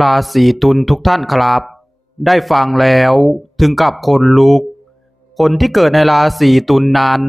ราศีตุลทุกท่านครับ ได้ฟังแล้วถึงกับคนลุก คนที่เกิดในราศีตุลนั้น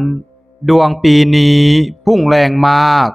ดวงปีนี้พุ่งแรงมาก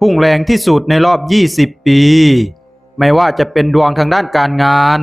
พุ่งแรงที่สุดในรอบ 20 ปี ไม่ว่าจะเป็นดวงทางด้านการงาน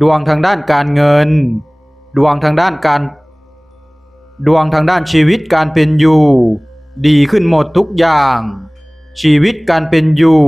ดวงทางด้านการเงิน ดวงทางด้านการ ดวงทางด้านชีวิตการเป็นอยู่ ดีขึ้นหมดทุกอย่าง ชีวิตการเป็นอยู่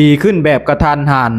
ดีขึ้นแบบกระทันหัน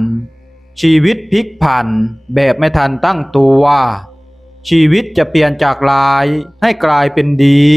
ชีวิตพลิกผันแบบไม่ทันตั้งตัว ชีวิตจะเปลี่ยนจากร้ายให้กลายเป็นดี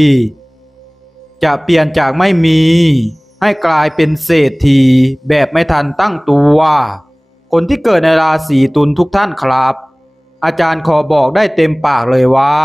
จะเปลี่ยนจากไม่มี ให้กลายเป็นเศรษฐีแบบไม่ทันตั้งตัว คนที่เกิดในราศีตุลทุกท่านครับ อาจารย์ขอบอกได้เต็มปากเลยว่า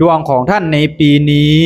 ดวงของท่านในปีนี้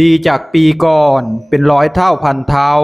ดีจากปีก่อนเป็นร้อยเท่าพันเท่า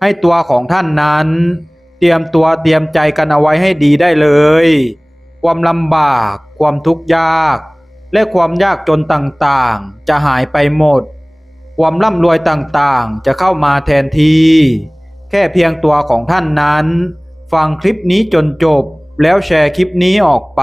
ให้ตัวของท่านนั้น เตรียมตัวเตรียมใจกันเอาไว้ให้ดีได้เลย ความลำบาก ความทุกข์ยาก และความยากจนต่างๆ จะหายไปหมด ความร่ำรวยต่างๆ จะเข้ามาแทนที่ แค่เพียงตัวของท่านนั้น ฟังคลิปนี้จนจบแล้วแชร์คลิปนี้ออกไป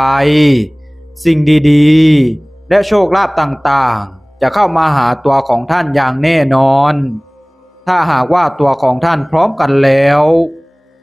สิ่งดีๆ และโชคลาภต่างๆ จะเข้ามาหาตัวของท่านอย่างแน่นอน ถ้าหากว่าตัวของท่านพร้อมกันแล้ว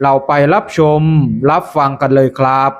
เราไปรับชมรับฟังกันเลยครับ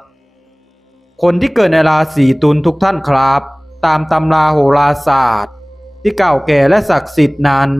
คนที่เกิดในราศีตุลทุกท่านครับ ตามตำราโหราศาสตร์ ที่เก่าแก่และศักดิ์สิทธิ์นั้น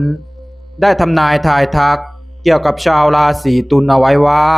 ได้ทำนายทายทักเกี่ยวกับชาวราศีตุลเอาไว้ว่า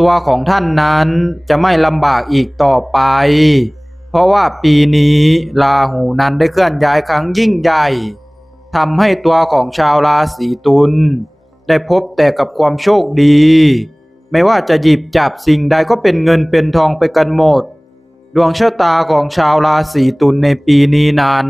ตัวของท่านนั้นจะไม่ลำบากอีกต่อไป เพราะว่าปีนี้ราหูนั้นได้เคลื่อนย้ายครั้งยิ่งใหญ่ ทำให้ตัวของชาวราศีตุลได้พบแต่กับความโชคดี ไม่ว่าจะหยิบจับสิ่งใดก็เป็นเงินเป็นทองไปกันหมด ดวงชะตาของชาวราศีตุลในปีนี้นั้น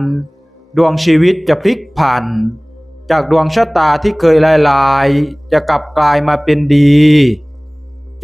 ดวงชีวิตจะพลิกผัน จากดวงชะตาที่เคยลายๆ จะกลับกลายมาเป็นดี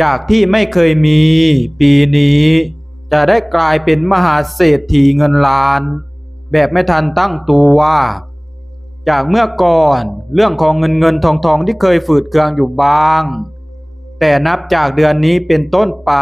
จากที่ไม่เคยมีปีนี้ จะได้กลายเป็นมหาเศรษฐีเงินล้าน แบบไม่ทันตั้งตัว จากเมื่อก่อนเรื่องของเงินเงินทองทองที่เคยฝืดเคืองอยู่บ้าง แต่นับจากเดือนนี้เป็นต้นไป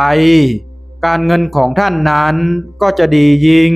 การเงินของท่านนั้นก็จะดียิ่ง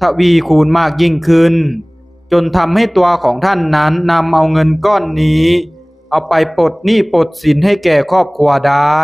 ทวีคูณมากยิ่งขึ้น จนทำให้ตัวของท่านนั้นนำเอาเงินก้อนนี้ เอาไปปลดหนี้ปลดสินให้แก่ครอบครัวได้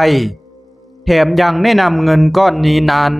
แถมยังแนะนำเงินก้อนนี้นั้น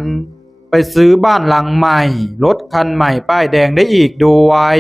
ไปซื้อบ้านหลังใหม่รถคันใหม่ป้ายแดงได้อีกด้วย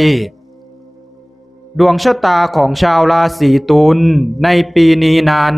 ดวงชะตาของชาวราศีตุลในปีนี้นั้น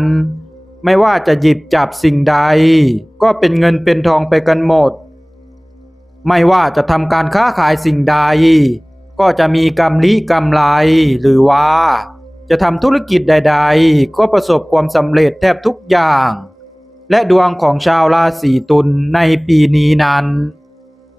ไม่ว่าจะหยิบจับสิ่งใด ก็เป็นเงินเป็นทองไปกันหมด ไม่ว่าจะทำการค้าขายสิ่งใด ก็จะมีกำลิกำไร หรือว่า จะทำธุรกิจใด ๆ ก็ประสบความสำเร็จแทบทุกอย่าง และดวงของชาวราศีตุลในปีนี้นั้น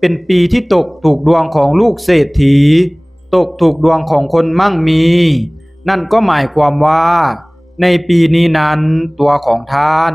เป็นปีที่ตกถูกดวงของลูกเศรษฐี ตกถูกดวงของคนมั่งมี นั่นก็หมายความว่า ในปีนี้นั้นตัวของท่าน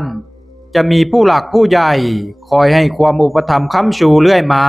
จะมีผู้หลักผู้ใหญ่คอยให้ความอุปถัมภ์ค้ำชูเรื่อยมา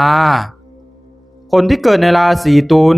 คนที่เกิดในราศีตุล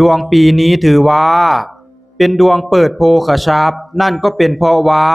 ดวงปีนี้ถือว่า เป็นดวงเปิดโภคทรัพย์นั่นก็เป็นเพราะว่า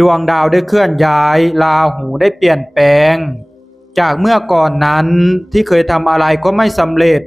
ดวงดาวได้เคลื่อนย้ายราหูได้เปลี่ยนแปลง จากเมื่อก่อนนั้นที่เคยทำอะไรก็ไม่สำเร็จ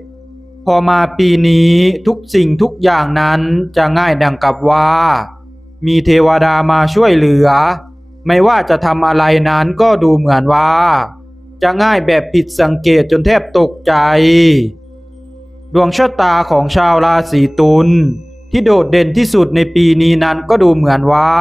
พอมาปีนี้ทุกสิ่งทุกอย่างนั้นจะง่ายดังกับว่า มีเทวดามาช่วยเหลือ ไม่ว่าจะทำอะไรนั้นก็ดูเหมือนว่า จะง่ายแบบผิดสังเกตจนแทบตกใจ ดวงชะตาของชาวราศีตุลที่โดดเด่นที่สุดในปีนี้นั้นก็ดูเหมือนว่า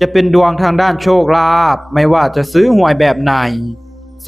จะเป็นดวงทางด้านโชคลาภไม่ว่าจะซื้อหวยแบบไหน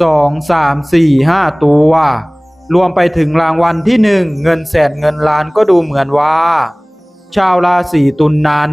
สองสามสี่ห้าตัว รวมไปถึงรางวัลที่หนึ่งเงินแสนเงินล้านก็ดูเหมือนว่า ชาวราศีตุลนนั้น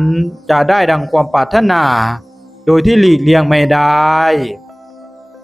จะได้ดังความปรารถนา โดยที่หลีกเลี่ยงไม่ได้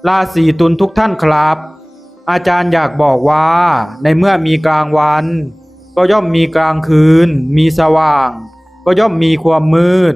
ราศีตุลทุกท่านครับ อาจารย์อยากบอกว่า ในเมื่อมีกลางวัน ก็ย่อมมีกลางคืน มีสว่าง ก็ย่อมมีความมืด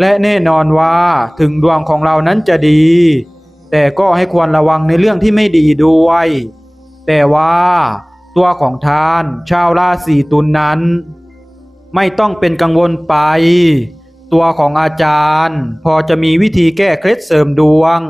และแน่นอนว่าถึงดวงของเรานั้นจะดี แต่ก็ให้ควรระวังในเรื่องที่ไม่ดีด้วย แต่ว่าตัวของท่านชาวราศีตุลนนั้น ไม่ต้องเป็นกังวลไป ตัวของอาจารย์ พอจะมีวิธีแก้เคล็ดเสริมดวง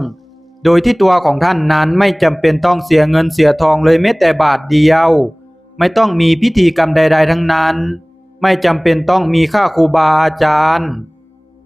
โดยที่ตัวของท่านนั้นไม่จำเป็นต้องเสียเงินเสียทองเลยแม้แต่บาทเดียว ไม่ต้องมีพิธีกรรมใด ๆ ทั้งนั้น ไม่จำเป็นต้องมีค่าครูบาอาจารย์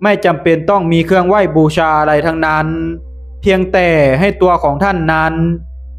ไม่จำเป็นต้องมีเครื่องไหว้บูชาอะไรทั้งนั้น เพียงแต่ให้ตัวของท่านนั้น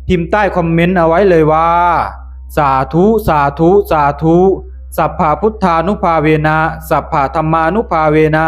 พิมพ์ใต้คอมเมนต์เอาไว้เลยว่า สาธุ สาธุ สาธุ สัพพะพุทธานุภาเวนะ สัพพะธรรมานุภาเวนะ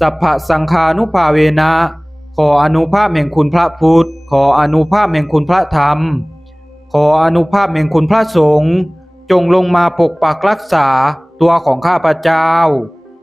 สัพพะสังฆานุภาเวนะ ขออนุภาพแห่งคุณพระพุทธ ขออนุภาพแห่งคุณพระธรรม ขออนุภาพแห่งคุณพระสงฆ์ จงลงมาปกปักรักษาตัวของข้าพเจ้า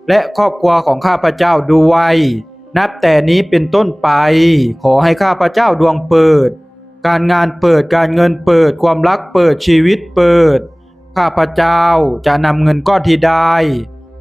และครอบครัวของข้าพเจ้าด้วยนับแต่นี้เป็นต้นไป ขอให้ข้าพเจ้าดวงเปิด การงานเปิดการเงินเปิดความรักเปิดชีวิตเปิด ข้าพเจ้าจะนำเงินก้อนที่ได้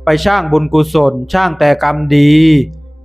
ไปช่างบุญกุศลช่างแต่กรรมดี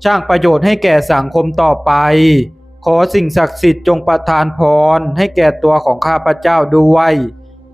ช่างประโยชน์ให้แก่สังคมต่อไป ขอสิ่งศักดิ์สิทธิ์จงประทานพรให้แก่ตัวของข้าพเจ้าด้วย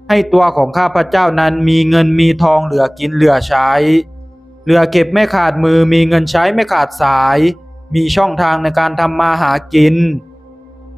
ให้ตัวของข้าพเจ้านั้นมีเงินมีทองเหลือกินเหลือใช้ เหลือเก็บไม่ขาดมือมีเงินใช้ไม่ขาดสาย มีช่องทางในการทำมาหากิน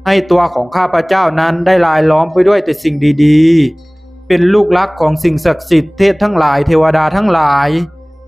ให้ตัวของข้าพเจ้านั้นได้ลายล้อมไปด้วยแต่สิ่งดีๆ เป็นลูกรักของสิ่งศักดิ์สิทธิ์เทพทั้งหลายเทวดาทั้งหลาย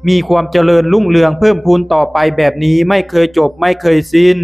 มีความเจริญรุ่งเรืองเพิ่มพูนต่อไปแบบนี้ไม่เคยจบไม่เคยสิ้น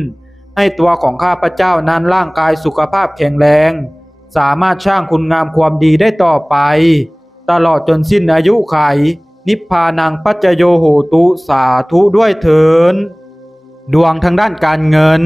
ให้ตัวของข้าพเจ้านั้นร่างกายสุขภาพแข็งแรง สามารถสร้างคุณงามความดีได้ต่อไป ตลอดจนสิ้นอายุไข นิพพานังปัจจโยโหตุสาธุด้วยเถินดวงทางด้านการเงิน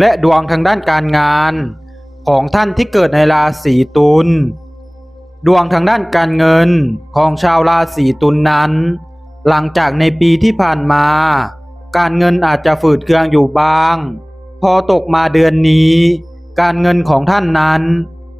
และดวงทางด้านการงาน ของท่านที่เกิดในราศีตุลดวงทางด้านการเงินของชาวราศีตุลนนั้น หลังจากในปีที่ผ่านมา การเงินอาจจะฝืดเคืองอยู่บ้าง พอตกมาเดือนนี้ การเงินของท่านนั้น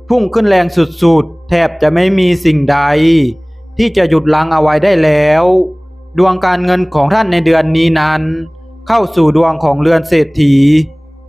พุ่งขึ้นแรงสุดๆ แทบจะไม่มีสิ่งใด ที่จะหยุดลังเอาไว้ได้แล้ว ดวงการเงินของท่านในเดือนนี้นั้น เข้าสู่ดวงของเรือนเศรษฐี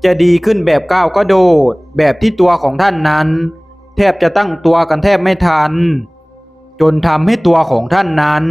จะดีขึ้นแบบก้าวก็โดด แบบที่ตัวของท่านนั้น แทบจะตั้งตัวกันแทบไม่ทัน จนทำให้ตัวของท่านนั้น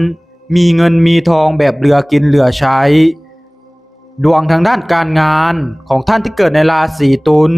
มีเงินมีทองแบบเหลือกินเหลือใช้ ดวงทางด้านการงานของท่านที่เกิดในราศีตุล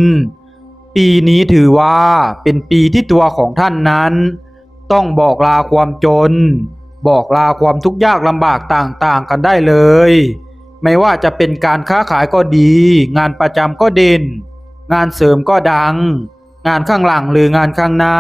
ปีนี้ถือว่าเป็นปีที่ตัวของท่านนั้น ต้องบอกลาความจน บอกลาความทุกข์ยากลำบากต่างๆกันได้เลย ไม่ว่าจะเป็นการค้าขายก็ดี งานประจำก็เด่น งานเสริมก็ดัง งานข้างหลังหรืองานข้างหน้า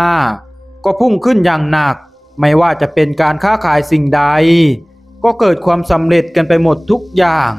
ก็พุ่งขึ้นอย่างหนัก ไม่ว่าจะเป็นการค้าขายสิ่งใด ก็เกิดความสำเร็จกันไปหมดทุกอย่าง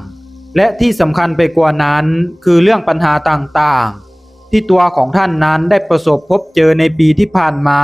และที่สำคัญไปกว่านั้นคือเรื่องปัญหาต่างๆ ที่ตัวของท่านนั้นได้ประสบพบเจอในปีที่ผ่านมา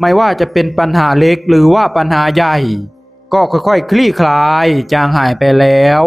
ไม่ว่าจะเป็นปัญหาเล็กหรือว่าปัญหาใหญ่ ก็ค่อยๆ คลี่คลายจางหายไปแล้ว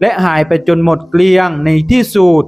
และหายไปจนหมดเกลี้ยงในที่สุด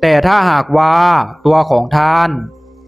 แต่ถ้าหากว่าตัวของท่าน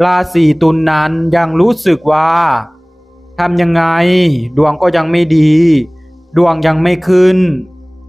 ราศีตุลนนั้นยังรู้สึกว่าทำยังไง ดวงก็ยังไม่ดี ดวงยังไม่ขึ้น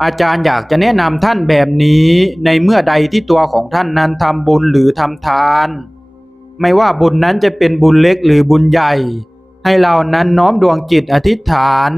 อาจารย์อยากจะแนะนำท่านแบบนี้ในเมื่อใดที่ตัวของท่านนั้นทำบุญหรือทำทาน ไม่ว่าบุญนั้นจะเป็นบุญเล็กหรือบุญใหญ่ ให้เรานั้นน้อมดวงจิตอธิษฐาน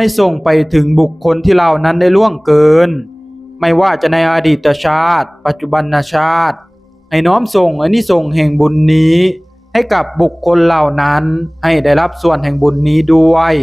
ให้ส่งไปถึงบุคคลที่เรานั้นได้ล่วงเกิน ไม่ว่าจะในอดีตชาติ ปัจจุบันชาติ ให้น้อมส่งอันนี้ส่งส์แห่งบุญนี้ ให้กับบุคคลเหล่านั้นให้ได้รับส่วนแห่งบุญนี้ด้วย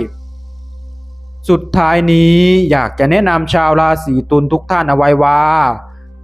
สุดท้ายนี้อยากจะแนะนำชาวราศีตุลทุกท่านเอาไว้ว่า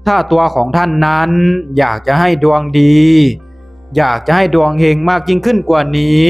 ถ้าตัวของท่านนั้น อยากจะให้ดวงดี อยากจะให้ดวงเฮงมากยิ่งขึ้นกว่านี้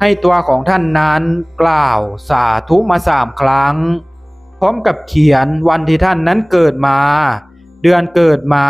ให้ตัวของท่านนั้นกล่าวสาธุมาสามครั้ง พร้อมกับเขียนวันที่ท่านนั้นเกิดมา เดือนเกิดมา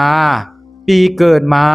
ปีเกิดมา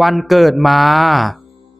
วันเกิดมา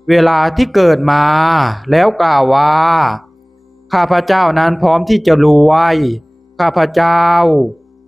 เวลาที่เกิดมา แล้วกล่าวว่า ข้าพเจ้านั้นพร้อมที่จะรวยข้าพเจ้า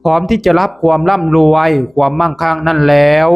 พร้อมที่จะรับความร่ำรวย ความมั่งคั่งนั่นแล้ว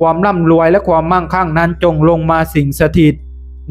ความร่ำรวยและความมั่งคั่งนั้นจงลงมาสิงสถิต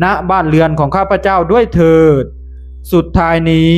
ณบ้านเรือนของข้าพเจ้าด้วยเถิด สุดท้ายนี้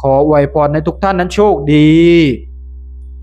ขออวยพรในทุกท่านนั้นโชคดี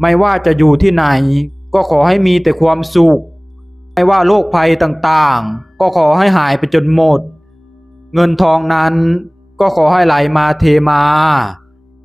ไม่ว่าจะอยู่ที่ไหน ก็ขอให้มีแต่ความสุข ไม่ว่าโรคภัยต่างๆ ก็ขอให้หายไปจนหมด เงินทองนั้นก็ขอให้ไหลมาเทมา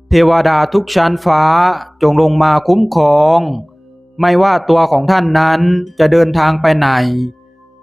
เทวดาทุกชั้นฟ้าจงลงมาคุ้มครอง ไม่ว่าตัวของท่านนั้นจะเดินทางไปไหน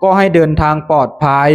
ก็ให้เดินทางปลอดภัย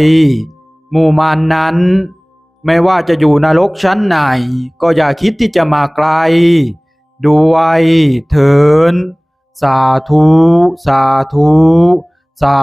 หมู่มานนั้น ไม่ว่าจะอยู่นรกชั้นไหน ก็อย่าคิดที่จะมาไกล ด้วยเถิน สาธุ สาธุ สา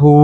ธุ